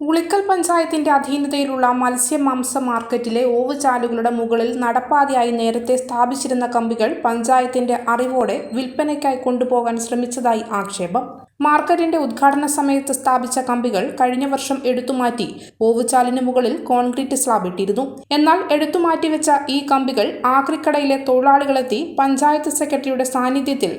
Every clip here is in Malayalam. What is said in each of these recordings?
ഉളിക്കൽ പഞ്ചായത്തിന്റെ അധീനതയിലുള്ള മത്സ്യമാംസ മാർക്കറ്റിലെ ഓവുചാലുകളുടെ മുകളിൽ നടപ്പാതയായി നേരത്തെ സ്ഥാപിച്ചിരുന്ന കമ്പികൾ പഞ്ചായത്തിന്റെ അറിവോടെ വിൽപ്പനയ്ക്കായി കൊണ്ടുപോകാൻ ശ്രമിച്ചതായി ആക്ഷേപം. മാർക്കറ്റിന്റെ ഉദ്ഘാടന സമയത്ത് സ്ഥാപിച്ച കമ്പികൾ കഴിഞ്ഞ വർഷം എടുത്തുമാറ്റി ഓവുചാലിന് മുകളിൽ കോൺക്രീറ്റ് സ്ലാബിട്ടിരുന്നു എന്നാൽ എടുത്തുമാറ്റിവെച്ച ഈ കമ്പികൾ ആക്രിക്കടയിലെ തൊഴിലാളികളെത്തി പഞ്ചായത്ത് സെക്രട്ടറിയുടെ സാന്നിധ്യത്തിൽ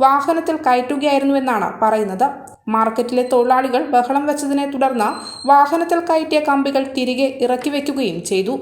വാഹനത്തിൽ കയറ്റുകയായിരുന്നുവെന്നാണ് പറയുന്നത്. മാർക്കറ്റിലെ തൊഴിലാളികൾ ബഹളം വെച്ചതിനെ തുടർന്ന് വാഹനത്തിൽ കയറ്റിയ കമ്പികൾ തിരികെ ഇറക്കി വയ്ക്കുകയും ചെയ്തു.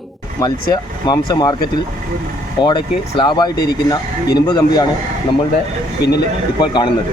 മത്സ്യ മാംസ മാർക്കറ്റിൽ ഓടയ്ക്ക് സ്ലാബായിട്ടിരിക്കുന്ന ഇരുമ്പ് കമ്പിയാണ് നമ്മളുടെ പിന്നിൽ ഇപ്പോൾ കാണുന്നത്.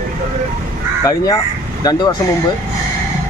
കഴിഞ്ഞ രണ്ട് വർഷം മുമ്പ്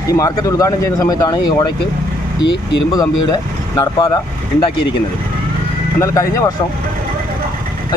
ഈ മാർക്കറ്റ് ഉദ്ഘാടനം ചെയ്ത സമയത്താണ് ഈ ഓടയ്ക്ക് ഈ ഇരുമ്പ് കമ്പിയുടെ നടപ്പാത ഉണ്ടാക്കിയിരിക്കുന്നത്. എന്നാൽ കഴിഞ്ഞ വർഷം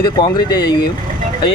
ഇത് കോൺക്രീറ്റ് ചെയ്യുകയും ഈ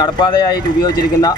നടപ്പാതയായിട്ട് ഉപയോഗിച്ചിരിക്കുന്ന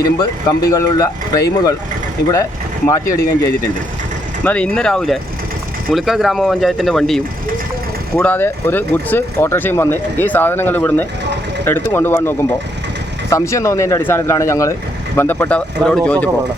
ഇരുമ്പ് കമ്പികളുള്ള ഫ്രെയിമുകൾ ഇവിടെ മാറ്റിയിടുകയും ചെയ്തിട്ടുണ്ട്. എന്നാൽ ഇന്ന് രാവിലെ ഉളിക്കൽ ഗ്രാമപഞ്ചായത്തിന്റെ വണ്ടിയും കൂടാതെ ഒരു ഗുഡ്സ് ഓട്ടോറിക്ഷയും വന്ന് ഈ സാധനങ്ങൾ ഇവിടുന്ന് എടുത്തു കൊണ്ടുപോകാൻ നോക്കുമ്പോൾ സംശയം തോന്നിയതിന്റെ അടിസ്ഥാനത്തിലാണ് ഞങ്ങൾ ബന്ധപ്പെട്ടവരോട് ചോദിച്ചപ്പോൾ.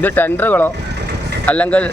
ഇത് ടെൻഡറുകളോ അല്ലെങ്കിൽ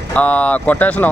കൊട്ടേഷനോ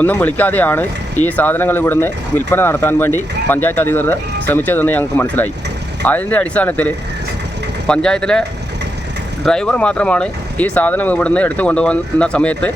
ഒന്നും വിളിക്കാതെയാണ് ഈ സാധനങ്ങൾ ഇവിടുന്ന് വിൽപ്പന നടത്താൻ വേണ്ടി പഞ്ചായത്ത് അധികൃതർ ശ്രമിച്ചതെന്ന് ഞങ്ങൾക്ക് മനസ്സിലായി. അതിന്റെ അടിസ്ഥാനത്തിൽ പഞ്ചായത്തിലെ ഡ്രൈവർ മാത്രമാണ് ഈ സാധനം ഇവിടുന്ന് എടുത്തു കൊണ്ടുപോകുന്ന സമയത്ത്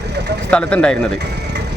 സ്ഥലത്തുണ്ടായിരുന്നത്.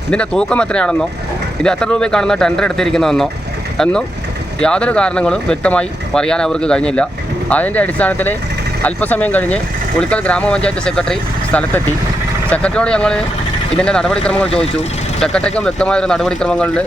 ഇതിന്റെ തൂക്കം എത്രയാണെന്നോ ഇത് എത്ര രൂപയ്ക്കാണെന്നോ ടെൻഡർ എടുത്തിരിക്കുന്നതെന്നോ എന്നും യാതൊരു കാരണങ്ങളും വ്യക്തമായി പറയാൻ അവർക്ക് കഴിഞ്ഞില്ല. അതിന്റെ അടിസ്ഥാനത്തിൽ അല്പസമയം കഴിഞ്ഞ് ഉളിക്കൽ ഗ്രാമപഞ്ചായത്ത് സെക്രട്ടറി സ്ഥലത്തെത്തി. സെക്രട്ടറിയോട് ഞങ്ങൾ ഇതിന്റെ നടപടിക്രമങ്ങൾ ചോദിച്ചു. സെക്രട്ടറിക്കും വ്യക്തമായൊരു നടപടിക്രമങ്ങളിൽ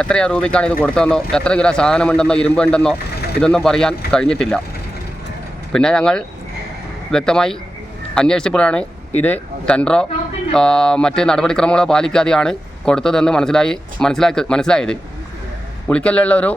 എത്രയാണ് രൂപയ്ക്കാണ് ഇത് കൊടുത്തതെന്നോ എത്ര കിലോ സാധനമുണ്ടെന്നോ ഇരുമ്പുണ്ടെന്നോ ഇതൊന്നും പറയാൻ കഴിഞ്ഞിട്ടില്ല. പിന്നെ ഞങ്ങൾ വ്യക്തമായി അന്വേഷിച്ചപ്പോഴാണ് ഇത് ടെൻഡറോ മറ്റ് നടപടിക്രമങ്ങളോ പാലിക്കാതെയാണ് കൊടുത്തതെന്ന് മനസ്സിലായി മനസ്സിലാക്കി മനസ്സിലായത്. ഉളിക്കലിലുള്ള ഒരു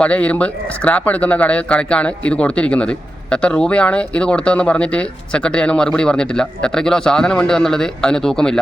പഴയ ഇരുമ്പ് സ്ക്രാപ്പ് എടുക്കുന്ന കട കടയ്ക്കാണ് ഇത് കൊടുത്തിരിക്കുന്നത്. എത്ര രൂപയാണ് ഇത് കൊടുത്തതെന്ന് പറഞ്ഞിട്ട് സെക്രട്ടറി അതിന് മറുപടി പറഞ്ഞിട്ടില്ല. എത്ര കിലോ സാധനമുണ്ട് എന്നുള്ളത് അതിന് തൂക്കമില്ല.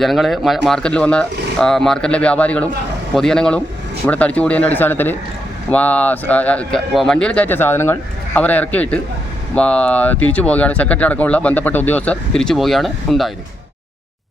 ജനങ്ങൾ മാർക്കറ്റിൽ വന്ന മാർക്കറ്റിലെ വ്യാപാരികളും പൊതുജനങ്ങളും ഇവിടെ തടിച്ചുകൂടിയതിന്റെ അടിസ്ഥാനത്തിൽ വണ്ടിയിൽ കയറ്റിയ സാധനങ്ങൾ അവരെ ഇറക്കിയിട്ട് തിരിച്ചു പോവുകയാണ്. സെക്രട്ടറി അടക്കമുള്ള ബന്ധപ്പെട്ട ഉദ്യോഗസ്ഥർ തിരിച്ചു പോവുകയാണ് ഉണ്ടായത്.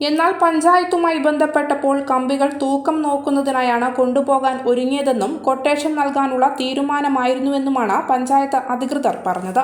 എന്നാൽ പഞ്ചായത്തുമായി ബന്ധപ്പെട്ടപ്പോൾ കമ്പികൾ തൂക്കം നോക്കുന്നതിനായാണ് കൊണ്ടുപോകാൻ ഒരുങ്ങിയതെന്നും കൊട്ടേഷൻ നൽകാനുള്ള തീരുമാനമായിരുന്നുവെന്നുമാണ് പഞ്ചായത്ത് അധികൃതർ പറഞ്ഞത്.